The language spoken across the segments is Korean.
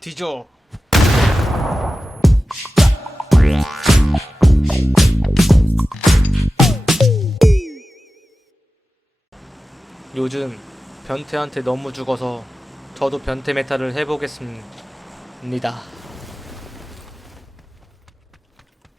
뒤져. 요즘 변태한테 너무 죽어서 저도 변태 메타를 해보겠습니다.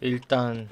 일단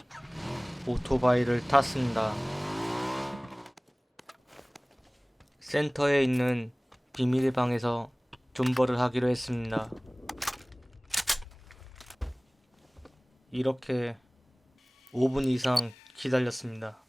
오토바이를 탔습니다. 센터에 있는 비밀 방에서 존버를 하기로 했습니다. 이렇게 5분 이상 기다렸습니다.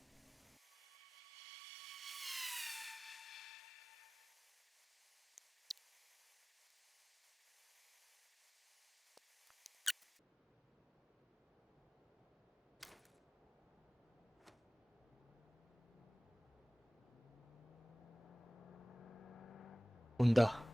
온다.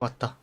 왔다.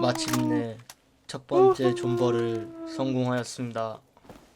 마침내 첫 번째 존버를 성공하였습니다.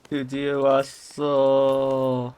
드디어 왔어.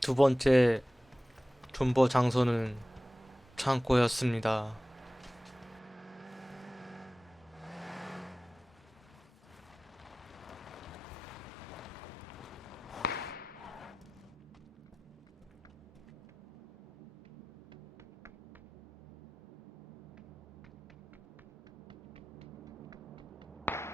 두 번째 존버 장소는 창고였습니다.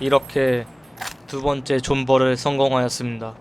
이렇게 두 번째 존버를 성공하였습니다.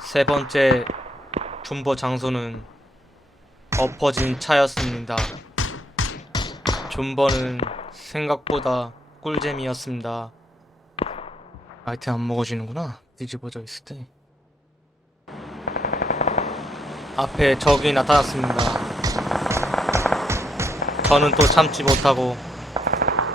세 번째 존버 장소는 엎어진 차였습니다. 존버는 생각보다 꿀잼이었습니다. 아이템 안 먹어지는구나. 뒤집어져 있을 때. 앞에 적이 나타났습니다. 저는 또 참지 못하고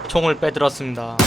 총을 빼들었습니다.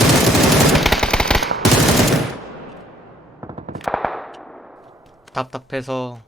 답답해서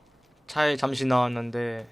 차에 잠시 나왔는데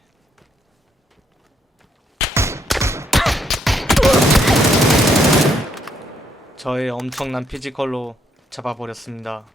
저의 엄청난 피지컬로 잡아버렸습니다.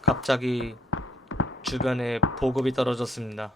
갑자기 주변에 보급이 떨어졌습니다.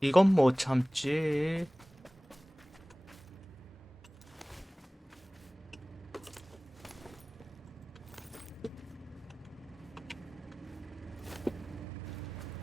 이건 못 참지.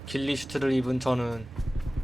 길리슈트를 입은 저는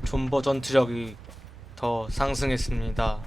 존버 전투력이 더 상승했습니다.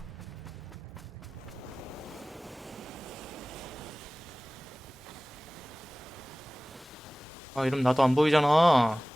아, 이러면 나도 안 보이잖아.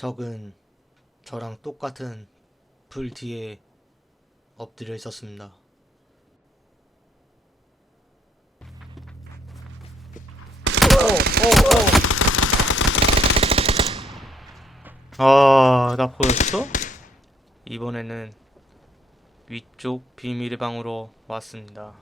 적은 저랑 똑같은 불 뒤에 엎드려 있었습니다. 아, 나 보였어? 이번에는 위쪽 비밀의 방으로 왔습니다.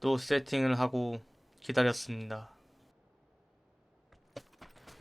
또 세팅을 하고 기다렸습니다.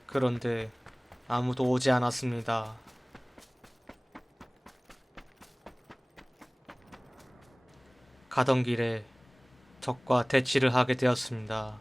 그런데 아무도 오지 않았습니다. 가던 길에 적과 대치를 하게 되었습니다.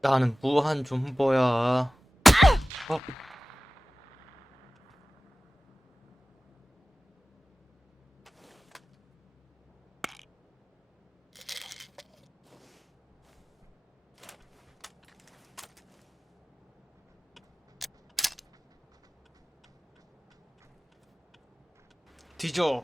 나는 무한 존버야. 어? 뒤져.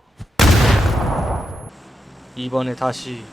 이번에 다시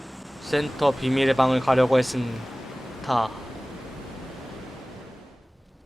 센터 비밀의 방을 가려고 했습니다.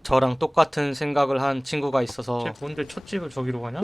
저랑 똑같은 생각을 한 친구가 있어서 쟤 뭔데 첫 집을 저기로 가냐?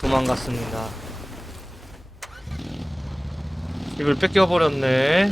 도망갔습니다. 집을 뺏겨버렸네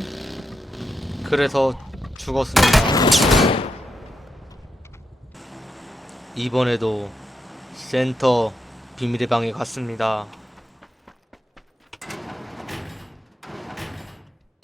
그래서 죽었습니다. 이번에도 센터 비밀의 방에 갔습니다.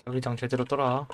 자기장 제대로 떠라.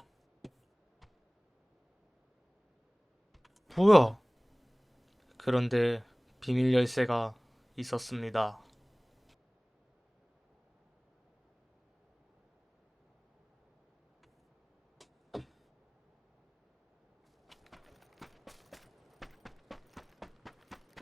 뭐야? 그런데 비밀 열쇠가 있었습니다.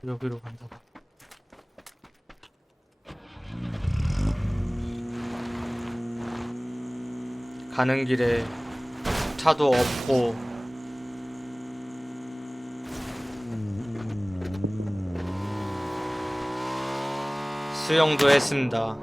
여기로 간다 가는 길에 차도 없고 수영도 했습니다.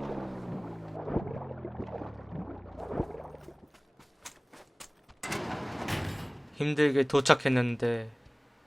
힘들게 도착했는데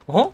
어?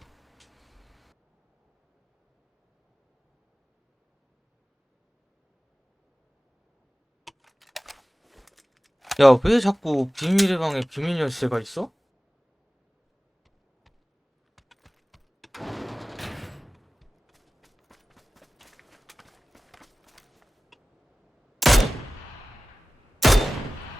야 왜 자꾸 비밀의 방에 비밀 열쇠가 있어?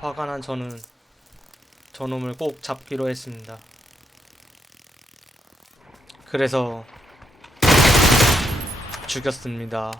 화가 난 저는 저놈을 꼭 잡기로 했습니다. 그래서 죽였습니다.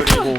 그리고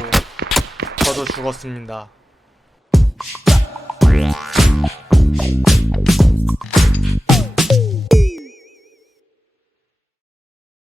저도 죽었습니다.